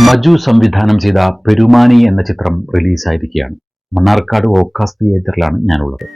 മജു സംവിധാനം ചെയ്ത പെരുമാനി എന്ന ചിത്രം റിലീസായിരിക്കുകയാണ്. മണ്ണാർക്കാട് ഓക്കാസ് തിയേറ്ററിലാണ് ഞാനുള്ളത്.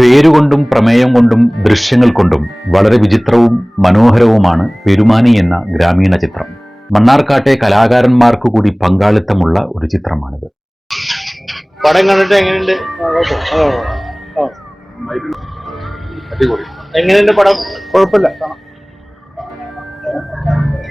പേരുകൊണ്ടും പ്രമേയം കൊണ്ടും ദൃശ്യങ്ങൾ കൊണ്ടും വളരെ വിചിത്രവും മനോഹരവുമാണ് പെരുമാനി എന്ന ഗ്രാമീണ ചിത്രം. മണ്ണാർക്കാട്ടെ കലാകാരന്മാർക്ക് കൂടി പങ്കാളിത്തമുള്ള ഒരു ചിത്രമാണിത്. പടം കണ്ടിട്ട് എങ്ങനെയുണ്ട്? എങ്ങനെയുണ്ട് പടം? കുഴപ്പമില്ല.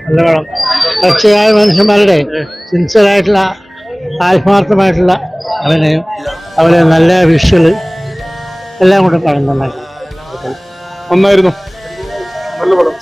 നല്ല പടം പച്ചയായ മനുഷ്യന്മാരുടെ സിൻസിയറായിട്ടുള്ള ആത്മാർത്ഥമായിട്ടുള്ള അഭിനയം അവരെ നല്ല വിഷ്വൽ എല്ലാം കൂടെ പടം നന്നാക്കി ഒന്നായിരുന്നു നല്ല പടം.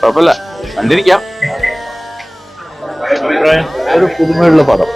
കുഴപ്പമില്ല. കണ്ടിരിക്കാം. ഒരു പുതുമയുള്ള പടം.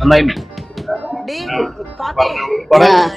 നന്നായി.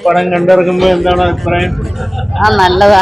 പടം കണ്ടിറങ്ങുമ്പോ എന്താണ് അഭിപ്രായം? ആ നല്ലതാ.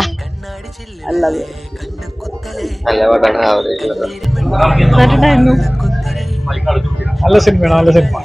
നല്ല സിനിമയാണ് നല്ല സിനിമ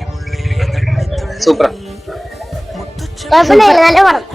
സൂപ്പർ.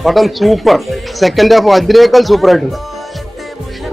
പടം. സൂപ്പർ. സെക്കൻഡ് ഹാഫ് അതിനേക്കാൾ സൂപ്പർ ആയിട്ടുണ്ട്.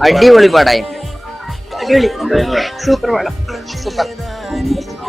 അടിപൊളി പടായി.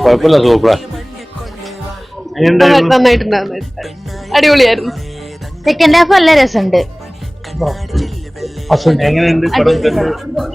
കുഴപ്പമില്ല സൂപ്പർ. എങ്ങനെയുണ്ടായിരുന്നു നന്നായിട്ടുണ്ടായിരുന്നു അടിപൊളിയായിരുന്നു. സെക്കൻഡ് ഹാഫ് നല്ല രസമുണ്ട്.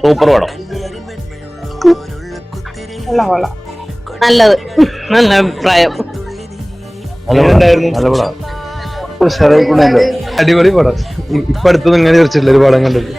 സൂപ്പർ പടം. നല്ലത്. നല്ല അഭിപ്രായം. അടിപൊളി പടം. ഇപ്പൊ അടുത്തത് ഇങ്ങനെ കുറിച്ചില്ല ഒരു പടം കണ്ടത്?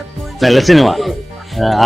നല്ല സിനിമ.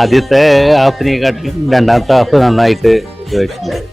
ആദ്യത്തെ ഹാഫിനെക്കാട്ടിലും രണ്ടാമത്തെ ഹാഫ് നന്നായിട്ട്.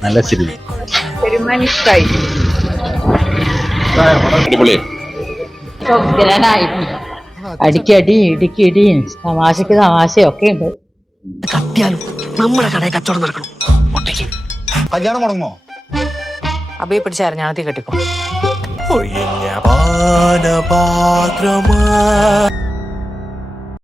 നല്ല സിനിമ. അടിപൊളി. അടിക്കടി ഇടിക്കിടി തമാശക്ക് തമാശയൊക്കെ ഉണ്ട്. കല്യാണം മുടങ്ങോ അബിയെ പിടിച്ച് അരഞ്ഞാണത്തി കെട്ടിക്കോ. ഒഴിഞ്ഞ പാനപാത്രമാ.